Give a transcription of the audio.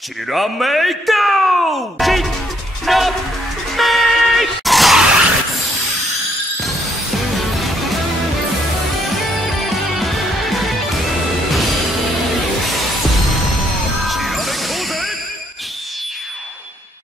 지라메이크 지라